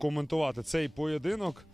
Коментувати цей поєдинок.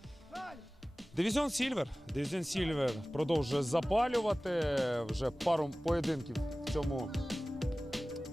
Дивізіон Сільвер. Дивізіон Сільвер продовжує запалювати. Вже пару поєдинків в цьому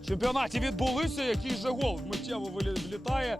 чемпіонаті відбулися. Який же гол миттєво влітає.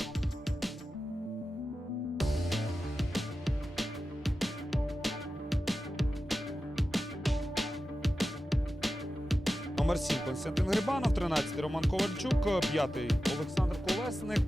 Номер 7 Константин Грибанов, 13 Роман Ковальчук, 5 Олександр Колесник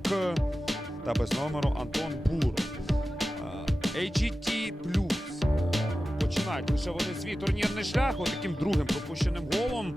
та без номеру Антон Буров. Е, AGT е, починають лише вони свій турнірний шлях отаким другим пропущеним голом.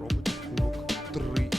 Робить рахунок 3.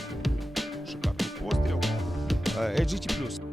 Шикарний постріл. Е, AGT Plus.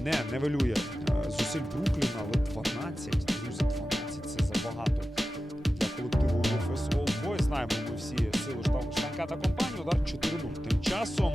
Не нивелює е, зусиль Брукліна, але 12, друзі, 12 це забагато для колективу УФС Old Boys. Знаємо ми всі сили Штанка та компанії. Удар 4-0. Тим часом.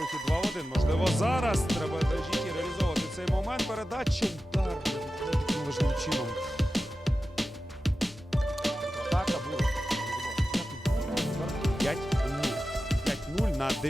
Вихід 2-1. Можливо, зараз треба Дежіті реалізовувати цей момент. Передача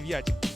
9.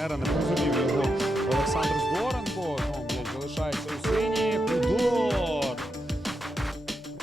Партнера не зрозумів його Олександр Здоренко. Ну, залишається у синій. Удор!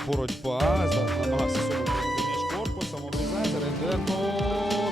Боротьба. Намагався прибити м'яч корпусом. Обрізається. Ренденко.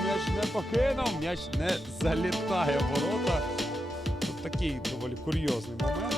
М'яч не покинув. М'яч не залітає в ворота. Тут такий доволі курйозний момент.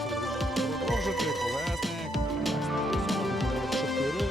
Продовжити. Колесник. Номер 4.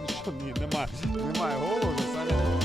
Ну, Що ні, немає. Немає голу. Вже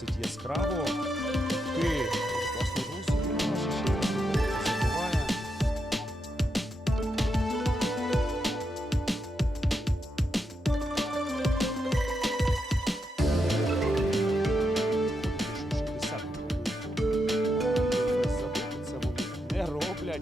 досить, яскраво. Ти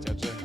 класно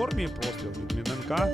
формі, постріл від Міненка.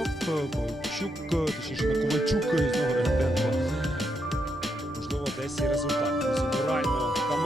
Оп, Ковальчук, точніше не Ковальчук з нього Ренденко. Можливо, десь і результат. Морально та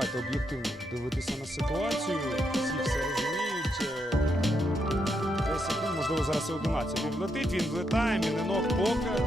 Давайте об'єктивно дивитися на ситуацію. Всі все розуміють. Е, 10 секунд, можливо, зараз і 11. Він влетить, він влетає, мінинок поки.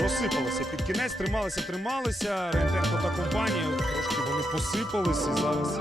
Розсипалися під кінець, трималися, трималися. Рентенко та компанія трошки вони посипались і зараз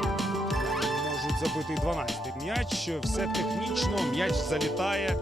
можуть забити 12 м'яч. Все технічно, м'яч залітає.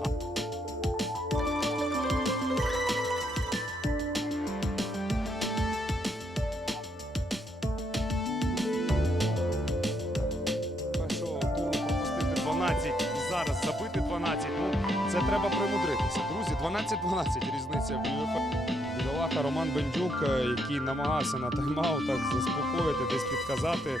Першого туру пропустити 12 і зараз забити 12. Ну, це треба примудритися. Друзі, 12-12 різниця в. Бідолаха Роман Бендюк, е, який намагався на тайм-аутах заспокоїти, десь підказати.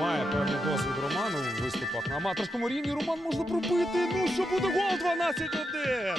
Має певний досвід Роману в виступах на аматорському рівні. Роман можна пробити. Ну що буде гол 12-1.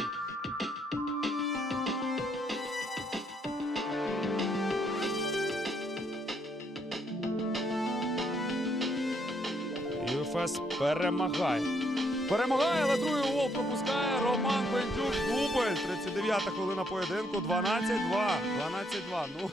ЮФС перемагає. Перемагає, але другий гол пропускає Роман Бендюк. Дубль. 39-та хвилина поєдинку. 12-2. 12-2. Ну,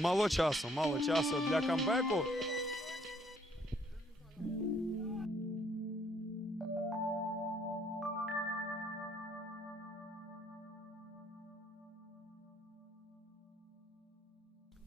мало часу, мало часу для камбеку.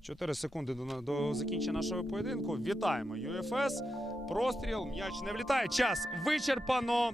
Чотири секунди до, до закінчення нашого поєдинку. Вітаємо ЮФС. Простріл, м'яч не влітає. Час вичерпано.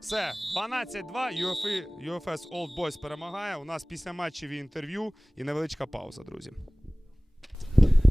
Все, 12-2. UFI, UFS Old Boys перемагає. У нас після матчеві інтерв'ю і невеличка пауза, друзі.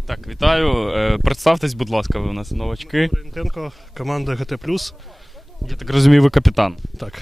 Так, вітаю. Е, Представтесь, будь ласка, ви у нас новачки. Орієнтенко, команда ГТ+. Я так розумію, ви капітан. Так,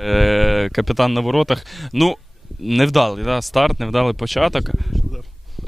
Е, Капітан на воротах. Ну, невдалий, да? старт, невдалий початок.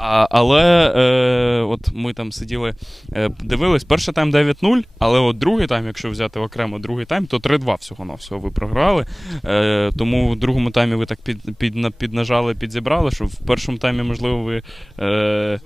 А, але е, от ми там сиділи, е, дивились, перший тайм 9-0, але от другий тайм, якщо взяти окремо другий тайм, то 3-2 всього на всього ви програли. Е, тому в другому таймі ви так під, під, на- піднажали, підзібрали, що в першому таймі, можливо, ви е,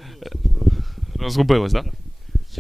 розгубились, так? Да?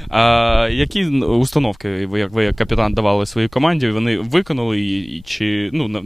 А які установки ви як ви як капітан давали своїй команді? Вони виконали її, чи ну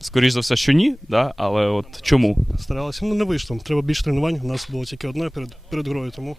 скоріш за все, що ні, да? але от чому? старалися. Ну, не вийшло. Треба більше тренувань. У нас було тільки одне перед, перед грою, тому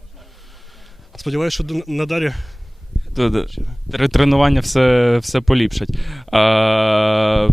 сподіваюся, що надалі Тренування все, все поліпшать. А,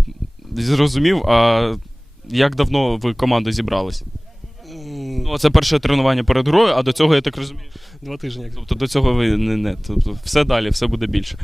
зрозумів, а як давно ви команда зібрались? Ну, це перше тренування перед грою, а до цього я так розумію. два тижні. Як... Тобто до цього ви не, не тобто все далі, все буде більше.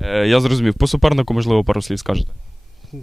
Е, я зрозумів. По супернику, можливо, пару слів скажете.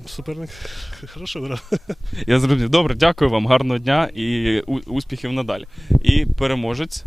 Суперник хорошо грав. Я зрозумів. Добре, дякую вам, гарного дня і у- успіхів надалі. І переможець.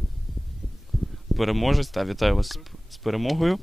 Переможець, та вітаю вас з- з перемогою.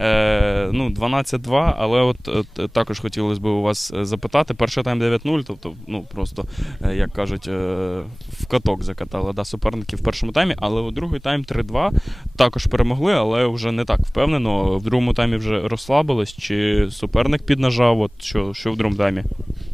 Е, ну, 12-2, але от, от також хотілося б у вас е, запитати. Перший тайм 9-0, тобто, ну просто, е, як кажуть, е, в каток закатали да, суперники в першому таймі, але у другий тайм 3-2 також перемогли, але вже не так впевнено. В другому таймі вже розслабились, чи суперник піднажав, от що, що в другому таймі?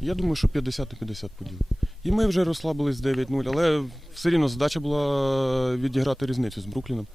Я думаю, що 50 на 50 поділ. І ми вже розслабились 9-0, але все рівно задача була відіграти різницю з Брукліном.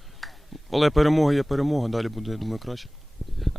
Але перемога є перемога, далі буде, я думаю, краще.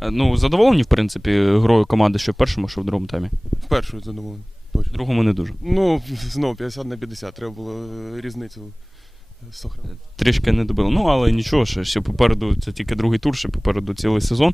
Е, Ну, задоволені, в принципі, грою команди, що в першому, що в другому таймі. В першу задоволений. В другому не дуже. Ну, знову 50 на 50, треба було е, різницю. Трішки не добили. Ну, але нічого, ще, ще попереду це тільки другий тур, ще попереду цілий сезон.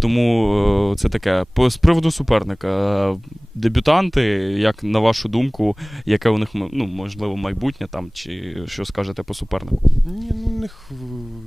Тому е, це таке. По, з приводу суперника. е, Дебютанти, як на вашу думку, яке у них ну, можливо майбутнє там, чи що скажете по супернику? Ні, ну у них е,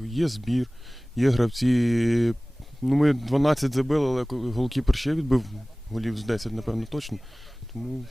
є збір, є гравці. Ну, ми 12 забили, але голкіпер ще відбив голів з 10, напевно, точно. Тому,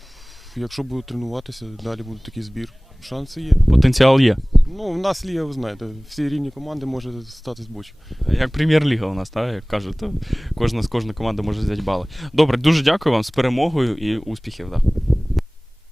якщо будуть тренуватися, далі буде такий збір. Шанси є. Потенціал є. Ну, в нас ліга, ви знаєте, всі рівні команди може стати збочі. Як прем'єр-ліга у нас, так? як кажуть, то кожна з кожної команди може взяти бали. Добре, дуже дякую вам з перемогою і успіхів. Да.